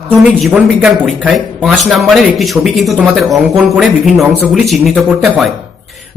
মাধ্যমিক জীবন বিজ্ঞান পরীক্ষায় পাঁচ নম্বরের একটি ছবি কিন্তু তোমাদের অঙ্কন করে বিভিন্ন অংশগুলি চিহ্নিত করতে হয়।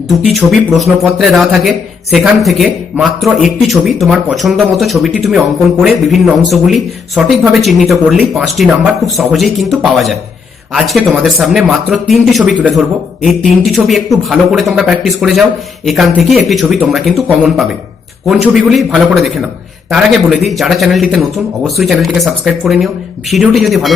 দুটি ছবি প্রশ্নপত্রে দেওয়া থাকে। সেখান থেকে মাত্র একটি ছবি তোমার পছন্দ মতো ছবিটি তুমি অঙ্কন করে বিভিন্ন অংশগুলি সঠিকভাবে চিহ্নিত করলেই পাঁচটি নাম্বার খুব সহজেই কিন্তু পাওয়া যায়। আজকে তোমাদের সামনে মাত্র তিনটি ছবি তুলে ধরবো। এই তিনটি ছবি একটু ভালো করে তোমরা প্র্যাকটিস করে যাও। এখান থেকে একটি ছবি তোমরা কিন্তু কমন পাবে। কোন ছবিগুলি ভালো করে দেখে নাও। তার আগে বলে দিই, যারা চ্যানেলটিতে নতুন, অবশ্যই চ্যানেলটিকে সাবস্ক্রাইব করে নিও। ভিডিওটি যদি ভালো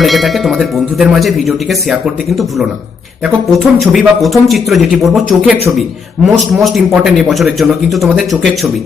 লেগে থাকে, তোমাদের বন্ধুদের মাঝে ভিডিওটিকে শেয়ার করতে কিন্তু ভুলো না। দেখো, প্রথম ছবি বা প্রথম চিত্র যেটি বলব, চোখের ছবি মোস্ট মোস্ট ইম্পর্টেন্ট এবছরের জন্য কিন্তু তোমাদের চোখের ছবি।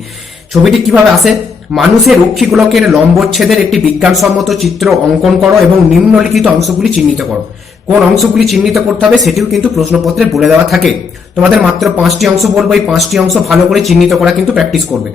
ছবিটি কীভাবে আসে? মানুষের রক্ষী গোলকের লম্বচ্ছেদের একটি বিজ্ঞানসম্মত চিত্র অঙ্কন করো এবং নিম্নলিখিত অংশগুলি চিহ্নিত করো। কোন অংশগুলি চিহ্নিত করতে হবে সেটিও কিন্তু প্রশ্নপত্রে বলে দেওয়া থাকে। তোমাদের মাত্র পাঁচটি অংশ বলব, এই পাঁচটি অংশ ভালো করে চিহ্নিত করা কিন্তু প্র্যাকটিস করবে।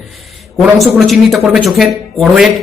কোন অংশগুলো চিহ্নিত করবে? চোখের choroid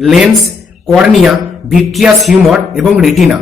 lens cornea vitreous humour এবং রেটিনা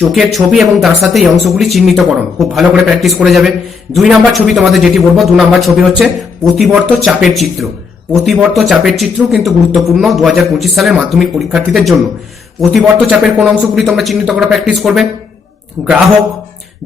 চোখের ছবি এবং তার সাথে এই অংশগুলি চিহ্নিত চিহ্নিতকরণ। খুব ভালো করে প্র্যাকটিস করে যাবে। দুই নাম্বার ছবি তোমাদের যেটি বলব, দু নাম্বার ছবি হচ্ছে প্রতিবর্ত চাপের চিত্র। প্রতিবর্ত চাপের চিত্র কিন্তু গুরুত্বপূর্ণ দু হাজার সালের মাধ্যমিক পরীক্ষার্থীদের জন্য। প্রতিবর্ত চাপের কোন অংশগুলি তোমরা চিহ্নিত করা প্র্যাকটিস করবে। গ্রাহক,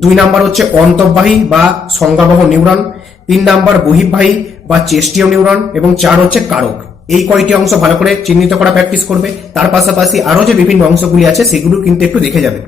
দুই নাম্বার হচ্ছে অন্তর্বাহী বা সংজ্ঞাবহ নিউরন, তিন নাম্বার বহির্বাহী বা চেষ্টীয় নিউরন, এবং চার হচ্ছে কারক। এই কয়টি অংশ ভালো করে চিহ্নিত করা প্র্যাকটিস করবে। তার পাশাপাশি আরও যে বিভিন্ন অংশগুলি আছে, সেগুলো কিন্তু একটু দেখে যাবে।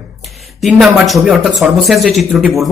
তিন নাম্বার ছবি, অর্থাৎ সর্বশেষ যে চিত্রটি বলব,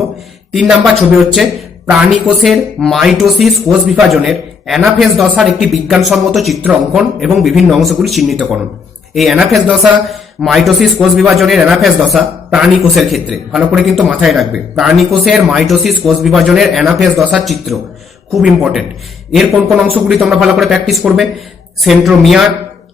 তিন নাম্বার ছবি হচ্ছে প্রাণী কোষের মাইটোসিস কোষ বিভাজনের অ্যানাফেজ দশার একটি বিজ্ঞানসম্মত চিত্র অঙ্কন এবং বিভিন্ন অংশগুলি চিহ্নিতকরণ এই অ্যানাফেজ দশা মাইটোসিস কোষ বিভাজনের অ্যানাফেজ দশা প্রাণী কোষের ক্ষেত্রে। ভালো করে কিন্তু মাথায় রাখবে। প্রাণী কোষের মাইটোসিস কোষ বিভাজনের অ্যানাফেজ দশার চিত্র খুব ইম্পর্টেন্ট এর কোন কোন অংশগুলি তোমরা ভালো করে প্র্যাকটিস করবে? সেন্ট্রোমিয়ার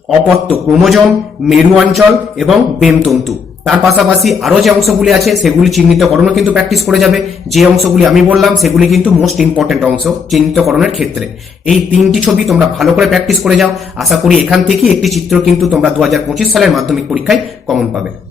অপত্য ক্রোমোজোম মেরু অঞ্চল এবং বেমতন্তু। তার পাশাপাশি আরও যে অংশগুলি আছে, সেগুলি চিহ্নিতকরণও কিন্তু প্র্যাকটিস করে যাবে। যে অংশগুলি আমি বললাম, সেগুলি কিন্তু মোস্ট ইম্পর্টেন্ট অংশ চিহ্নিতকরণের ক্ষেত্রে। এই তিনটি ছবি তোমরা ভালো করে প্র্যাকটিস করে যাও। আশা করি এখান থেকে একটি চিত্র কিন্তু তোমরা দু হাজার পঁচিশ সালের মাধ্যমিক পরীক্ষায় কমন পাবে।